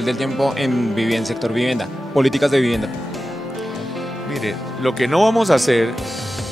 del tiempo en vivienda, sector vivienda, políticas de vivienda. Mire, lo que no vamos a hacer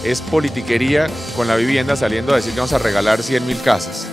es politiquería con la vivienda saliendo a decir que vamos a regalar 100 mil casas.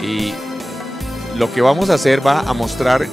Y lo que vamos a hacer va a mostrar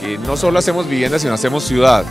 que no solo hacemos vivienda, sino hacemos ciudad.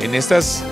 En estas,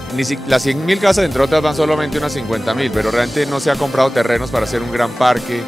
las 100 mil casas, entre otras, van solamente unas 50 mil, pero realmente no se ha comprado terrenos para hacer un gran parque,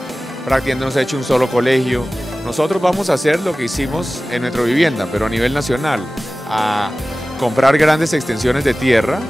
prácticamente no se ha hecho un solo colegio. Nosotros vamos a hacer lo que hicimos en nuestra vivienda, pero a nivel nacional, a comprar grandes extensiones de tierra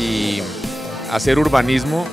y hacer urbanismo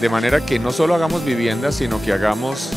de manera que no solo hagamos viviendas, sino que hagamos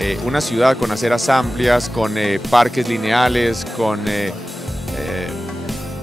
eh, una ciudad con aceras amplias, con eh, parques lineales, con eh,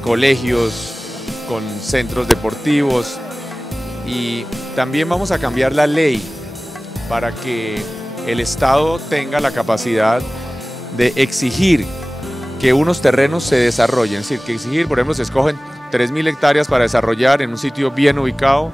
colegios, con centros deportivos. Y también vamos a cambiar la ley para que el Estado tenga la capacidad de exigir que unos terrenos se desarrollen, es decir, que exigir, por ejemplo, se escogen 3.000 hectáreas para desarrollar en un sitio bien ubicado,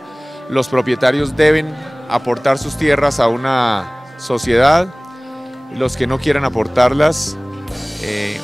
los propietarios deben aportar sus tierras a una sociedad, los que no quieran aportarlas eh,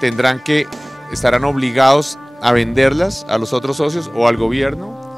tendrán que, estarán obligados a venderlas a los otros socios o al gobierno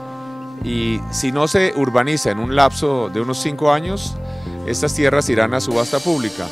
y si no se urbaniza en un lapso de unos cinco años, estas tierras irán a subasta pública.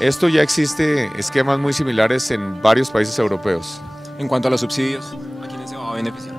Esto ya existe esquemas muy similares en varios países europeos. En cuanto a los subsidios, ¿a quiénes se va a beneficiar?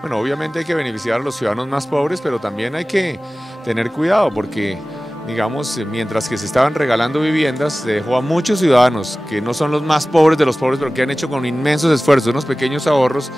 Bueno, obviamente hay que beneficiar a los ciudadanos más pobres, pero también hay que tener cuidado porque, digamos, mientras que se estaban regalando viviendas, se dejó a muchos ciudadanos que no son los más pobres de los pobres, pero que han hecho con inmensos esfuerzos, unos pequeños ahorros,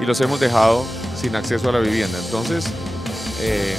y los hemos dejado sin acceso a la vivienda. Entonces, eh,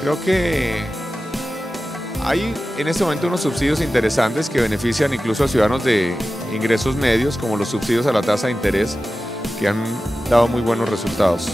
creo que hay en este momento unos subsidios interesantes que benefician incluso a ciudadanos de ingresos medios, como los subsidios a la tasa de interés, que han dado muy buenos resultados.